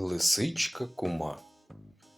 Лисичка кума.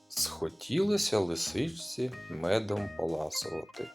Схотілося лисичці медом поласувати.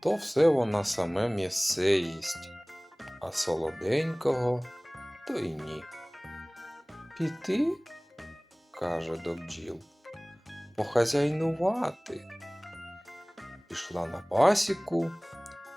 То все вона саме м'ясе їсть, а солоденького то й ні. Піти, каже до бджіл, похазяйнувати. Пішла на пасіку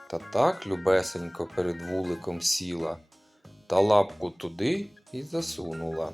та так любесенько перед вуликом сіла, та лапку туди і засунула,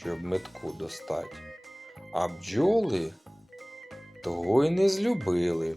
щоб метку достать. А бджоли того й не злюбили.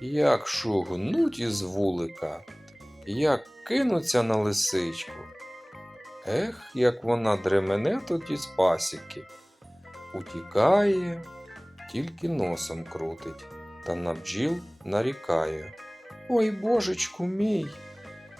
Як шугнуть із вулика, як кинуться на лисичку. Ех, як вона дремене тут із пасіки, утікає, тільки носом крутить, та на бджіл нарікає. Ой, божечку мій,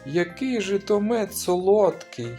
який же то мед солодкий,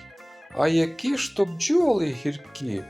а які ж то бджоли гіркі.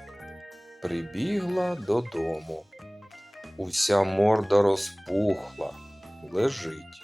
Прибігла додому. Уся морда розпухла, лежить.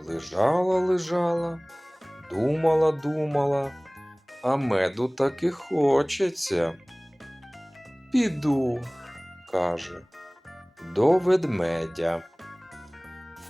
Лежала, лежала, думала, думала, а меду таки хочеться. Піду, каже, до ведмедя.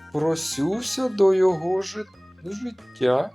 Впросюся до його жи- життя,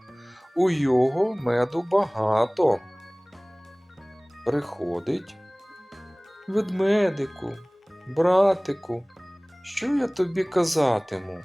у його меду багато. Приходить ведмедику, братику, що я тобі казатиму?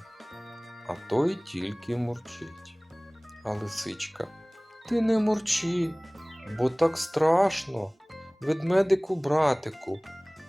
А той тільки мурчить. А лисичка, ти не мурчи, бо так страшно. Ведмедику, братику,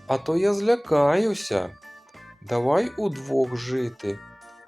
а то я злякаюся. Давай удвох жити.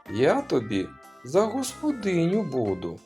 Я тобі за господиню буду.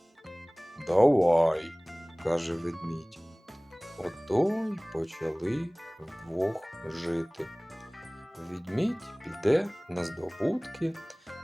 Давай, каже ведмідь. Ото й почали вдвох жити. Відмідь піде на здобутки,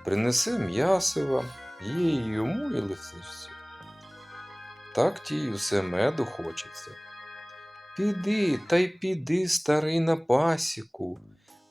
принесе м'ясива їй йому і лисичці. Так тій усе меду хочеться. Піди та й піди, старий на пасіку,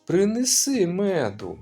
принеси меду.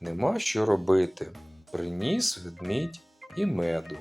Нема що робити. Приніс ведмідь і меду.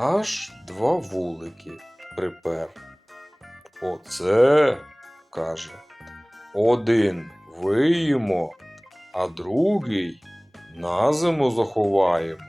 Аж два вулики припер. Оце, каже, один виїмо, а другий на зиму заховаємо.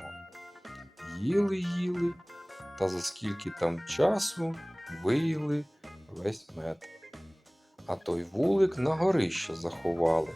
Їли, їли, та за скільки там часу виїли весь мед. А той вулик на горище заховали.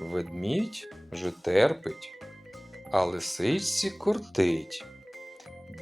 Ведмідь вже терпить, а лисичці кортить.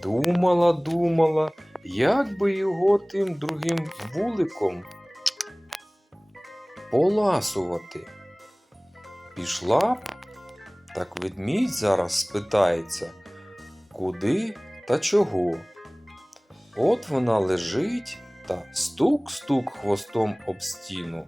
Думала, думала, як би його тим другим вуликом поласувати. Пішла б, так ведмідь зараз спитається, куди та чого. От вона лежить та стук-стук хвостом об стіну.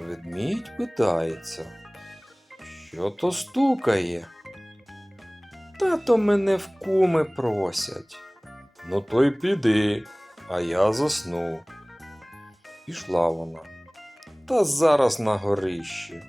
Ведмідь питається, що то стукає? Тато мене в куми просять. Ну то й піди, а я засну. Пішла вона. Та зараз на горищі.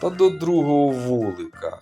Та до другого вулика.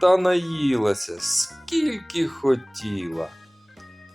Та наїлася, скільки хотіла.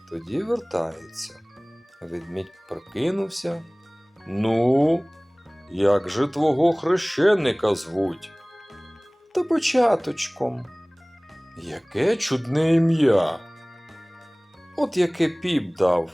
Тоді вертається. Ведмідь прокинувся. Ну, як же твого хрещеника звуть? Та початочком. Яке чудне ім'я. От яке піп дав.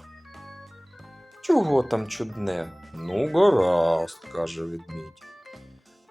Чого там чудне? Ну, гаразд, каже ведмідь.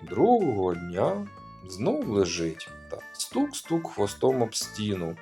Другого дня знов лежить та стук-стук хвостом об стіну.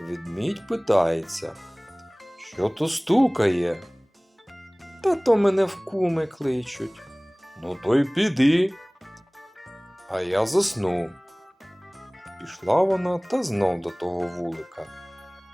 Ведмідь питається, що то стукає? Та то мене в куми кличуть. Ну, то й піди. А я засну. Пішла вона та знов до того вулика.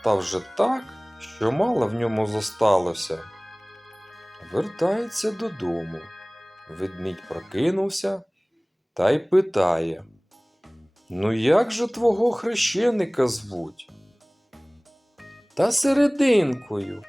Та вже так, що мало в ньому зосталося. Вертається додому. Ведмідь прокинувся та й питає: Ну як же твого хрещеника звуть? Та серединкою.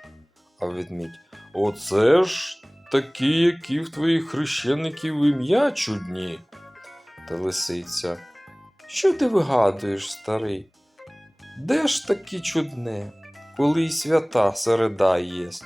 А ведмідь, оце ж такі, які в твоїх хрещеників ім'я чудні. Та лисиця. Що ти вигадуєш, старий? Де ж такі чудне, коли й свята середа єсть?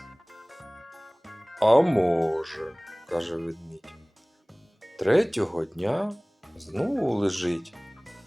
А може, каже ведмідь. Третього дня знову лежить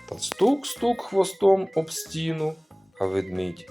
та стук-стук хвостом об стіну, а ведмідь.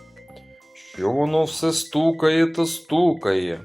Що воно все стукає та стукає?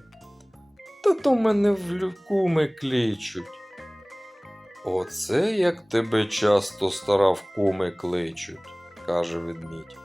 Та то мене в люкуми кличуть. Оце як тебе часто стара в куми кличуть, каже ведмідь.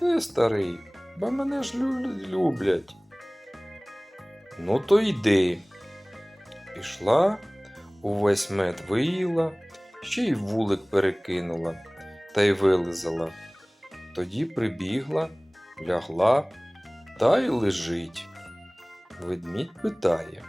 Ти старий, бо мене ж люблять. Ну то йди. Пішла, увесь мед виїла, ще й вулик перекинула та й вилизала. Тоді прибігла, лягла та й лежить. Ведмідь питає: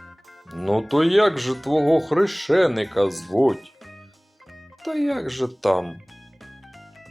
Ну, то як же твого хрещеника звуть? Та як же там?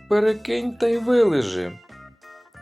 Перекинь та й вилежи.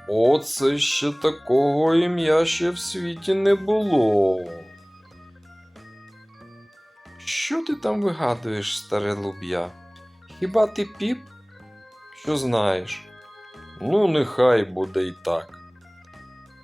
Оце ще такого ім'я ще в світі не було. Що ти там вигадуєш, старе луб'я? Хіба ти піп? Що знаєш? Ну, нехай буде й так.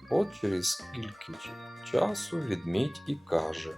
От через скільки часу відмідь і каже: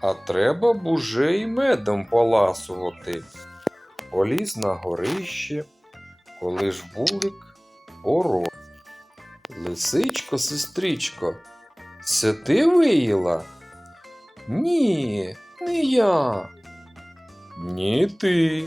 А треба б уже й медом поласувати. Поліз на горище, коли ж вулик оро. Лисичко, сестричко, це ти виїла? Ні, не я. Ні ти.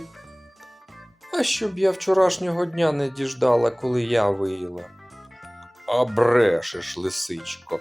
А щоб я вчорашнього дня не діждала, коли я виїла. А брешеш, лисичко.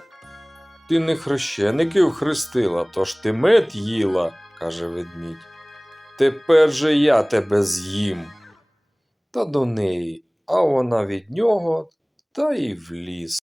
Ти не хрещеників хрестила, тож ти мед їла, каже ведмідь. Тепер же я тебе з'їм. Та до неї, а вона від нього та й в ліс.